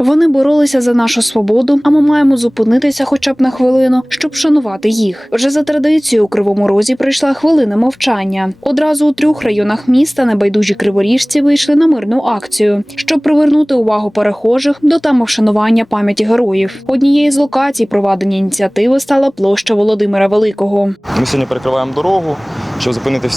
Вони боролися за нашу свободу, а ми маємо зупинитися хоча б на хвилину, щоб шанувати їх. Вже за традицією у Кривому Розі прийшла хвилина мовчання. Одразу у трьох районах міста небайдужі криворіжці вийшли на мирну акцію, щоб привернути увагу перехожих до теми вшанування пам'яті героїв. Однією з локацій проведення ініціативи стала площа Володимира Великого. Ми сьогодні перекриваємо дорогу, щоб зупинити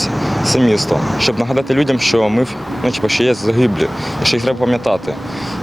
все місто, щоб нагадати людям, що ми ну, типу, що є загиблі, що їх треба пам'ятати.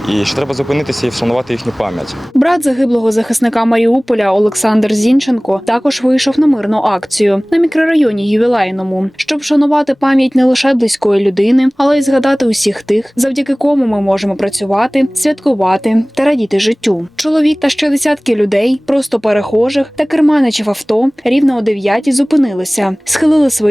І що треба зупинитися і вшанувати їхню пам'ять. Брат загиблого захисника Маріуполя Олександр Зінченко також вийшов на мирну акцію на мікрорайоні Ювілейному, щоб вшанувати пам'ять не лише близької людини, але й згадати усіх тих, завдяки кому ми можемо працювати, святкувати та радіти життю. Чоловік та ще десятки людей, просто перехожих та керманичів авто, рівно о дев'ятій зупинилися, схилили свої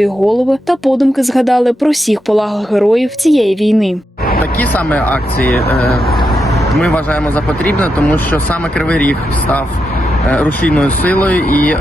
голови та подумки згадали про всіх полагах героїв цієї війни. Такі саме акції е, ми вважаємо за потрібне, тому що саме Кривий Ріг став е, рушійною силою і е,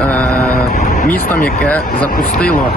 містом, яке запустило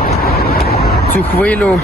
цю хвилю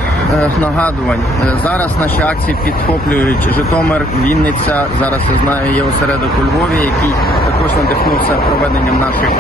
нагадувань. Зараз наші акції підхоплюють Житомир, Вінниця. Зараз я знаю, є осередок у Львові, який також надихнувся проведенням наших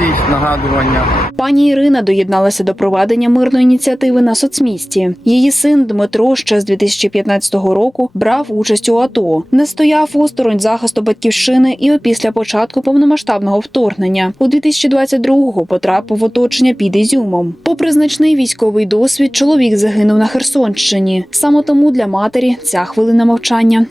е, нагадування. Пані Ірина доєдналася до проведення мирної ініціативи на соцмісті. Її син Дмитро ще з 2015 року брав участь у АТО, не стояв осторонь захисту батьківщини і опісля початку повномасштабного вторгнення. У 2022-го потрапив в оточення під Ізюмом. Попри значний військовий досвід, чоловік загинув на Херсонщині. Саме тому для матері ця хвилина мовчання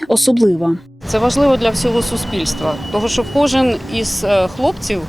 особлива. Це важливо для всього суспільства, тому що кожен із е, хлопців,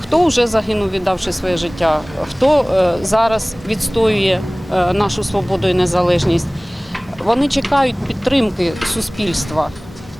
хто вже загинув, віддавши своє життя, хто е, зараз відстоює е, нашу свободу і незалежність, вони чекають підтримки суспільства.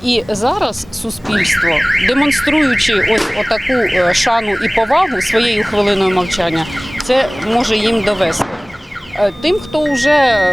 І зараз суспільство, демонструючи ось отаку е, шану і повагу своєю хвилиною мовчання, це може їм довести. Тим, хто вже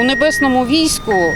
у небесному війську,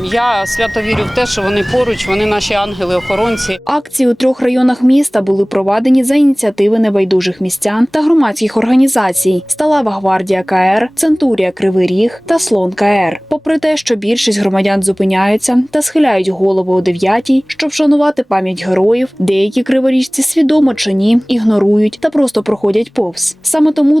я свято вірю в те, що вони поруч, вони наші ангели-охоронці. Акції у трьох районах міста були проведені за ініціативи небайдужих містян та громадських організацій: Сталева гвардія КР, Центурія Кривий Ріг та Слон КР. Попри те, що більшість громадян зупиняються та схиляють голову о дев'ятій, щоб вшанувати пам'ять героїв, деякі криворіжці свідомо чи ні ігнорують та просто проходять повз. Саме тому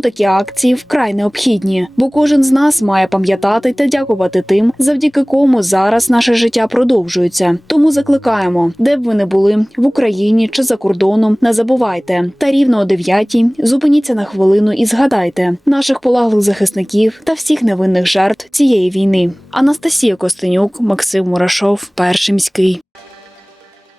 такі акції вкрай необхідні, бо кожен з нас має пам'ятати та дякувати тим, завдяки кому зараз наше життя продовжується. Тому закликаємо, де б ви не були в Україні чи за кордоном, не забувайте. Та рівно о дев'ятій зупиніться на хвилину і згадайте наших полаглих захисників та всіх невинних жертв цієї війни. Анастасія Костенюк, Максим Мурашов, перший міський.